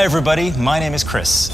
Hi, everybody. My name is Chris.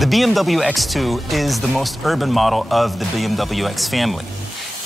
The BMW X2 is the most urban model of the BMW X family.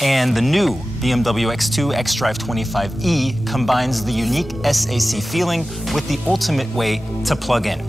And the new BMW X2 xDrive 25e combines the unique SAC feeling with the ultimate way to plug in.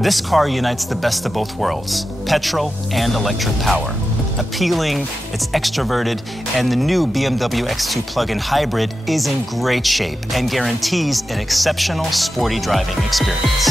This car unites the best of both worlds, petrol and electric power. Appealing, it's extroverted, and the new BMW X2 plug-in hybrid is in great shape and guarantees an exceptional sporty driving experience.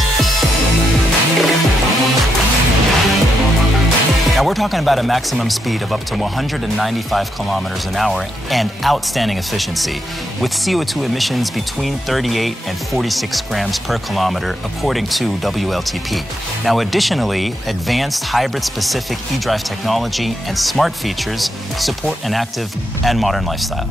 Now we're talking about a maximum speed of up to 195 kilometers an hour and outstanding efficiency with CO2 emissions between 38 and 46 grams per kilometer according to WLTP. Now additionally, advanced hybrid specific eDrive technology and smart features support an active and modern lifestyle.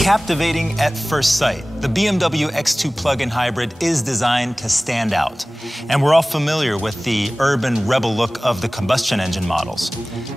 Captivating at first sight, the BMW X2 plug-in hybrid is designed to stand out. And we're all familiar with the urban rebel look of the combustion engine models.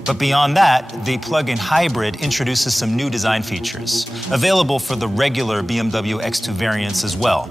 But beyond that, the plug-in hybrid introduces some new design features, available for the regular BMW X2 variants as well.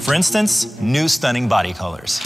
For instance, new stunning body colors.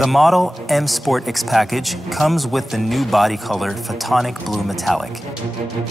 The Model M Sport X package comes with the new body color Phytonic Blue Metallic.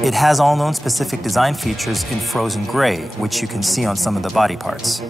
It has all known specific design features in frozen gray, which you can see on some of the body parts.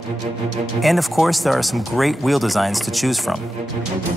And of course, there are some great wheel designs to choose from,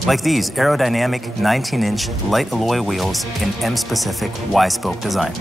like these aerodynamic 19-inch light alloy wheels in M-specific Y-spoke design.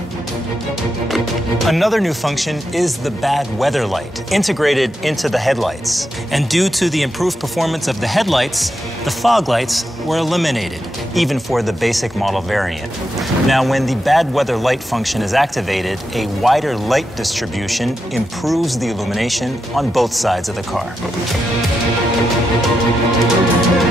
Another new function is the bad weather light, integrated into the headlights. And due to the improved performance of the headlights, the fog lights were eliminated, even for the basic model variant. Now, when the bad weather light function is activated, a wider light distribution improves the illumination on both sides of the car.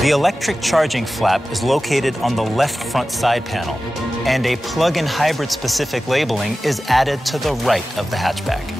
The electric charging flap is located on the left front side panel, and a plug-in hybrid specific labeling is added to the right of the hatchback.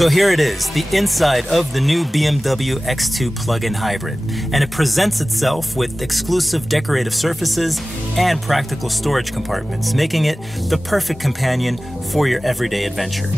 So here it is, the inside of the new BMW X2 plug-in hybrid. And it presents itself with exclusive decorative surfaces and practical storage compartments, making it the perfect companion for your everyday adventure.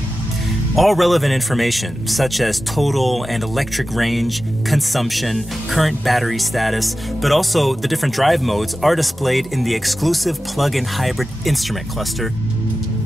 All relevant information, such as total and electric range, consumption, current battery status, but also the different drive modes, are displayed in the exclusive plug-in hybrid instrument cluster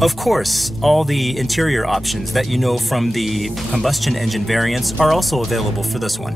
of course, all the interior options that you know from the combustion engine variants are also available for this one.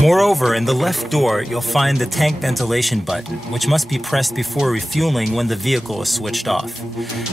Moreover, in the left door, you'll find the tank ventilation button, which must be pressed before refueling when the vehicle is switched off.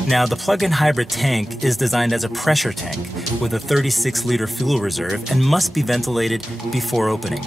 Now, the plug-in hybrid tank is designed as a pressure tank with a 36-liter fuel reserve and must be ventilated before opening.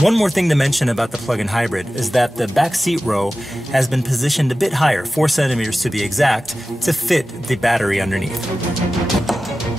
One more thing to mention about the plug-in hybrid is that the back seat row has been positioned a bit higher, 4 centimeters to be exact, to fit the battery underneath.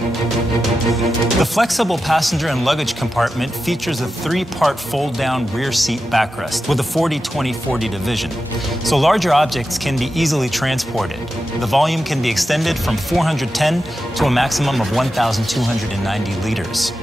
The flexible passenger and luggage compartment features a three-part fold-down rear seat backrest with a 40-20-40 division, so larger objects can be easily transported. The volume can be extended from 410 to a maximum of 1,290 liters.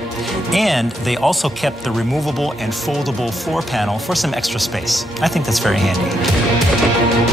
And they also kept the removable and foldable floor panel for some extra space. I think that's very handy.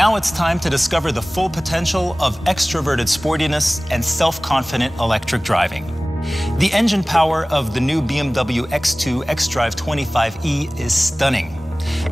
Now it's time to discover the full potential of extroverted sportiness and self-confident electric driving. The engine power of the new BMW X2 xDrive 25e is stunning.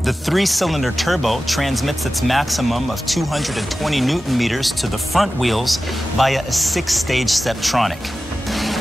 The three-cylinder turbo transmits its maximum of 220 newton meters to the front wheels via a six-stage Steptronic.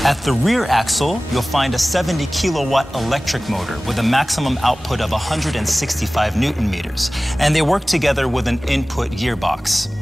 At the rear axle, you'll find a 70 kilowatt electric motor with a maximum output of 165 newton meters, and they work together with an input gearbox.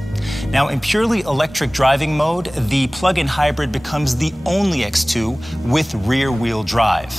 Now, in purely electric driving mode, the plug-in hybrid becomes the only X2 with rear-wheel drive.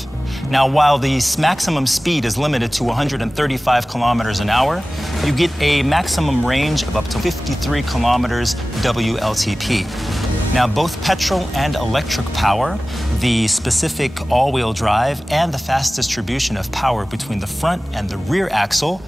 Now, while the maximum speed is limited to 135 kilometers an hour, you get a maximum range of up to 53 kilometers WLTP. Now, both petrol and electric power, the specific all-wheel drive, and the fast distribution of power between the front and the rear axle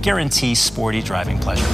guarantee sporty driving pleasure.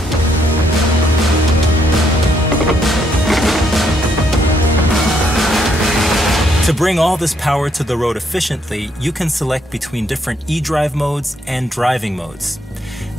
To bring all this power to the road efficiently, you can select between different eDrive modes and driving modes.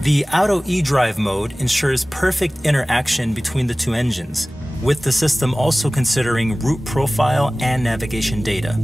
The Auto eDrive mode ensures perfect interaction between the two engines, with the system also considering route profile and navigation data.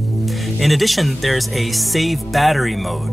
In addition, there's a save battery mode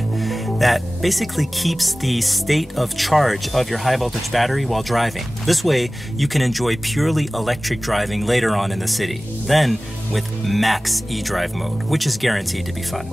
that basically keeps the state of charge of your high voltage battery while driving. This way, you can enjoy purely electric driving later on in the city. Then, with max eDrive mode, which is guaranteed to be fun.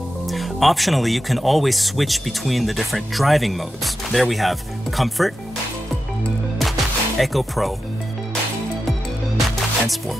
Optionally, you can always switch between the different driving modes. There we have Comfort, Eco Pro, and Sport.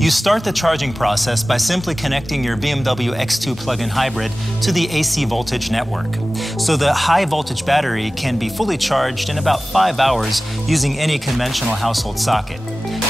You start the charging process by simply connecting your BMW X2 plug-in hybrid to the AC voltage network. So the high voltage battery can be fully charged in about five hours using any conventional household socket.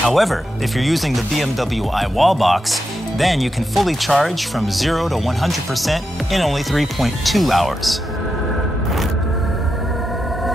However, if you're using the BMW i Wallbox, then you can fully charge from 0 to 100% in only 3.2 hours.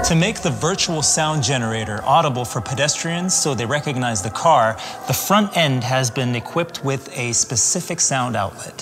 To make the virtual sound generator audible for pedestrians so they recognize the car, the front end has been equipped with a specific sound outlet.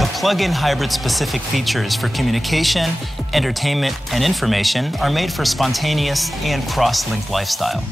The plug-in hybrid specific features for communication, entertainment, and information are made for spontaneous and cross-linked lifestyle.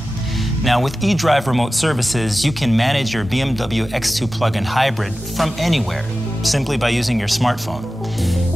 Now with eDrive remote services, you can manage your BMW X2 plug-in hybrid from anywhere, simply by using your smartphone.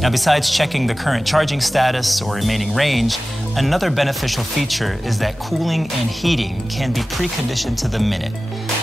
Now, besides checking the current charging status or remaining range, another beneficial feature is that cooling and heating can be preconditioned to the minute.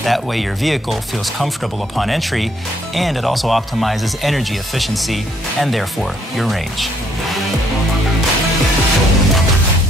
That way your vehicle feels comfortable upon entry, and it also optimizes energy efficiency and therefore your range.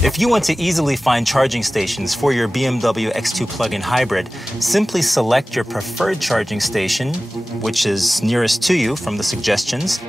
If you want to easily find charging stations for your BMW X2 plug-in hybrid, simply select your preferred charging station, which is nearest to you from the suggestions.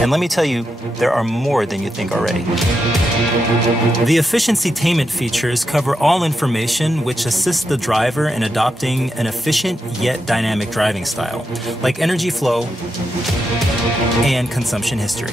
And let me tell you, there are more than you think already. The efficiency-tainment features cover all information which assists the driver in adopting an efficient yet dynamic driving style, like energy flow, and consumption history.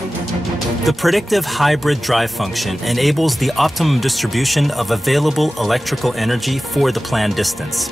The predictive hybrid drive function enables the optimum distribution of available electrical energy for the planned distance.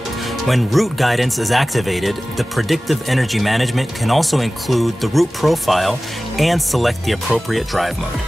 When route guidance is activated, the predictive energy management can also include the route profile and select the appropriate drive mode.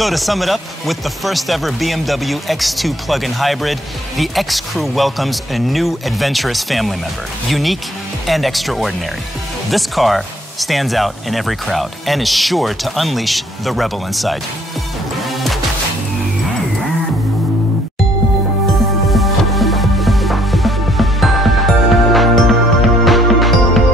So to sum it up, with the first ever BMW X2 plug-in hybrid, the X-Crew welcomes a new adventurous family member, unique and extraordinary. This car stands out in every crowd and is sure to unleash the rebel inside you.